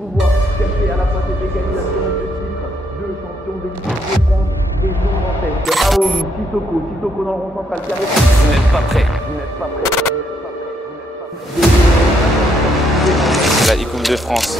pouvoir chercher à la fois cette égalisation de titre de champion de l'équipe de France et son grand test. Aomi, Sissoko, Sissoko dans le rond central, arrive. Vous n'êtes pas prêts. Vous n'êtes pas prêt. Vous n'êtes pas prêt. Vous n'êtes pas prêt. La Coupe de France.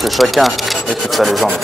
Que chacun écoute sa légende.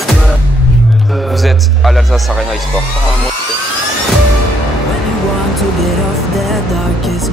Vous êtes à l'Alsace Arena eSport.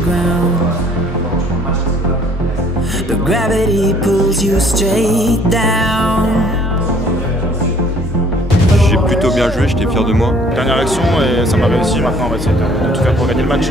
When the gravity pulls you straight down. J'ai plutôt bien joué, j'étais fier de moi. Dernière action et ça m'a réussi. Maintenant, on va essayer de, de tout faire pour gagner le match.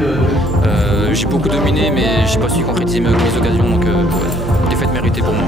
Euh, j'ai beaucoup dominé, mais j'ai pas su concrétiser mes, occasions, donc euh, ouais, défaite méritée pour moi.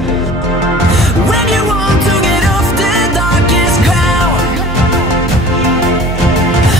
When you want to get off that darkest ground,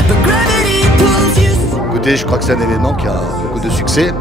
the gravity pulls you. Écoutez, je crois que c'est un événement qui a beaucoup de succès.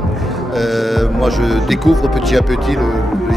Euh, moi, je découvre petit à petit le, le.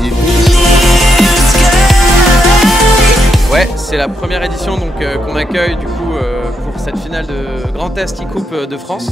Ouais, c'est la première édition donc euh, qu'on accueille du coup euh, pour cette finale de Grand Est e-Coupe euh, de France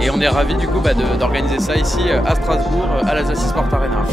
et on est ravis du coup bah, d'organiser ça ici à Strasbourg à l'Alsace Sport Arena.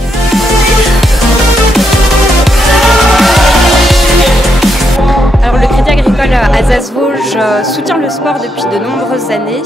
Le Crédit Agricole Alsace-Vosges euh, soutient le sport depuis de nombreuses années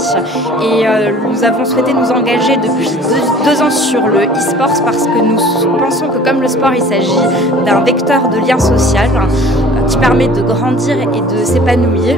et euh, nous avons souhaité nous engager depuis deux, deux ans sur le e-sport parce que nous pensons que comme le sport il s'agit d'un vecteur de lien social euh, qui permet de grandir et de s'épanouir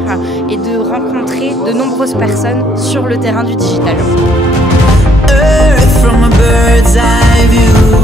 et de rencontrer de nombreuses personnes sur le terrain du digital. Earth from a bird's eye view.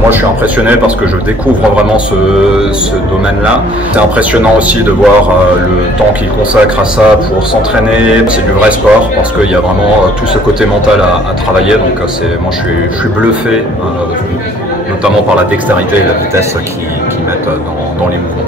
Moi, je suis impressionné parce que je découvre vraiment ce, domaine-là. C'est impressionnant aussi de voir euh, le temps qu'il consacre à ça pour s'entraîner. C'est du vrai sport parce qu'il y a vraiment euh, tout ce côté mental à, travailler. Donc, euh, c'est, moi, je suis, bluffé, notamment par la dextérité et la vitesse qu'ils qu'ils mettent dans, dans les mouvements.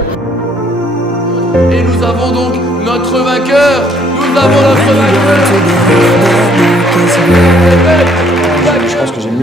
Et nous avons donc notre vainqueur. Nous avons notre vainqueur.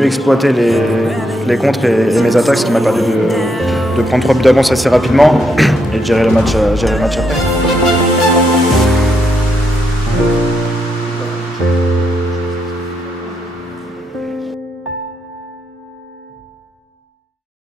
Exploité les, les contres et, et mes attaques, ce qui m'a permis de, de prendre trois buts d'avance assez rapidement et de gérer le match, euh, gérer le match après.